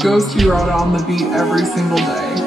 Ghost rode on the beat every single day.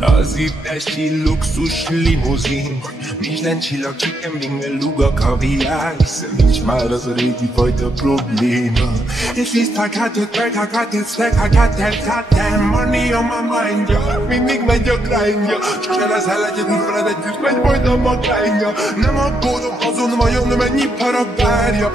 Az ipesti luxus limuzin. Michelin csillag, chicken lugak a világ. Hiszen nincs már az a régi fajta probléma. At least I got it back, I got it stack, I got that goddamn money on my mind, ja. Mindig megy a grind, ja Sose leszel egyedül feled együtt, megy majd a magányja Nem aggódom azon vajon, mennyi para várja.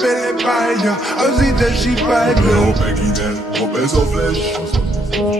Bele bárja, az idesi vágya Jó, meg ide, hop ez a flash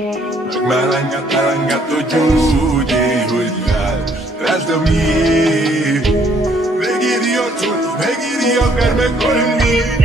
Malanga, talanga, toju, jehulla, tras de mí. Begiriyor tut, begiriyor verme kolmi.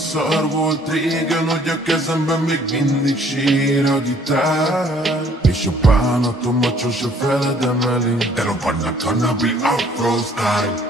Szar volt régen, hogy a kezemben még mindig sír a gitár. És a bánatomat sose feledem el én De robbannak a nabi afro style.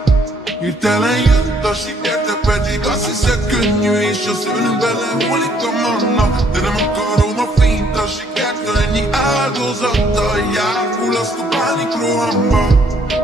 Hirtelen jött a siker, de pedig azt hiszed könnyű És az önünk belehúlik a manna De nem akarom a fényt, a sikert Ennyi áldozattal jár Fullaszt a pánik rohamba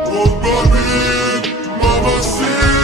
Oh, baby, mama szép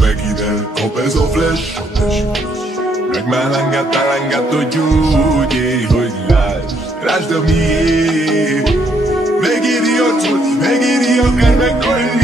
meg ide kap ez a flash. Meg már langát, talangát, hogy gyógyé, hogy lásd. Lásd a mié Megéri a cucc, megéri akár meghalni